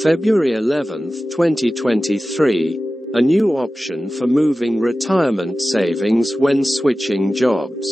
February 11, 2023, a new option for moving retirement savings when switching jobs.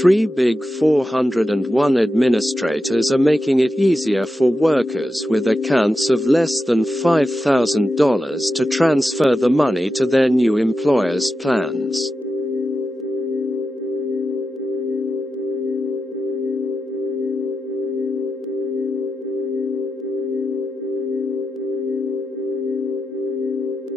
Three Big 401 administrators are making it easier for workers with accounts of less than $5,000 to transfer the money to their new employer's plans.